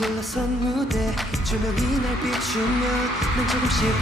낯선 무대 조명이 날 비추면 난 조금씩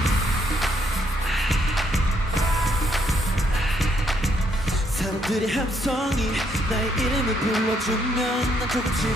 사람들의 함성이 나의 이름을 불러주면 난 조금씩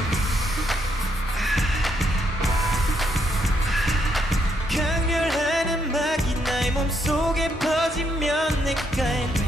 강렬한 음악이 나의 몸속에 퍼지면 내 귓가에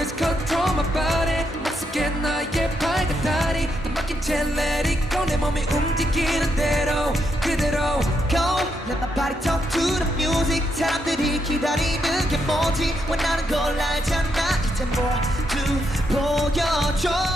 music control my body 낯설게 나의 밝은 다리 난 맡긴 채 let it go 내 몸이 움직이는 대로 그대로 Go, let my body talk to the music 사람들이 기다리는 게 뭔지 원하는 걸 알잖아 이제 모두 보여줘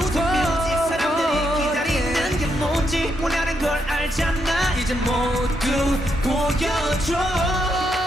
music 사람들이 기다리는 게 뭔지 원하는 걸 알잖아. 이제 모두 보여줘